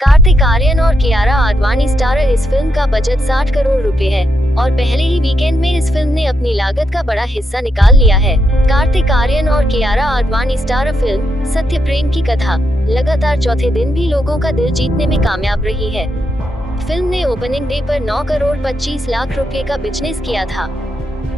कार्तिक आर्यन और कियारा आडवाणी स्टार इस फ़िल्म का बजट 60 करोड़ रुपए है, और पहले ही वीकेंड में इस फ़िल्म ने अपनी लागत का बड़ा हिस्सा निकाल लिया है। कार्तिक आर्यन और कियारा आडवाणी स्टार फ़िल्म सत्य प्रेम की कथा, लगातार चौथे दिन भी लोगों का दिल जीतने में कामयाब रही है। फ़िल्म ने ओपनिंग डे पर 9 करोड़ 25 लाख रुपए का बिज़नेस किया था।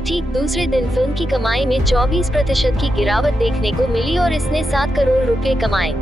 ठीक दूसरे दिन फ़िल्म की कमाई में 24 प्रतिशत की गिरावट देखने को मिली और इसने 7 करोड़ रुपए कमाए।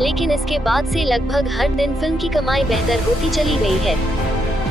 लेकिन इसके बाद से लगभग हर दिन फ़िल्म की कमाई बेहतर होती चली गई है।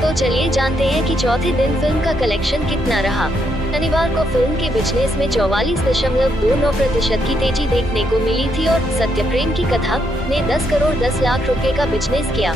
तो चलिए जानते हैं कि चौथे दिन फ़िल्म का कलेक्शन कितना रहा। शनिवार को फ़िल्म के बिज़नेस में चौवालीस दशमलव दो नौ प्रतिशत की तेज़ी देखने को मिली थी और सत्य प्रेम की कथा ने 10 करोड़ 10 लाख रुपए का बिज़नेस किया।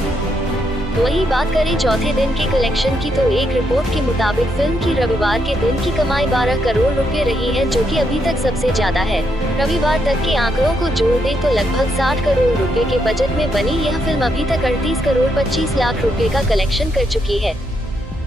वही बात करें, चौथे दिन के कलेक्शन की तो एक रिपोर्ट के मुताबिक फ़िल्म की रविवार के दिन की कमाई 12 करोड़ रुपए रही है, जो कि अभी तक सबसे ज़्यादा है। रविवार तक के आंकड़ों को जोड़ दे तो लगभग 60 करोड़ रुपए के बजट में बनी यह फ़िल्म अभी तक अड़तीस करोड़ 25 लाख रुपए का कलेक्शन कर चुकी है।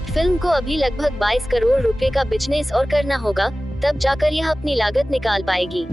फ़िल्म को अभी लगभग 22 करोड़ रूपए का बिज़नेस और करना होगा, तब जाकर यह अपनी लागत निकाल पाएगी।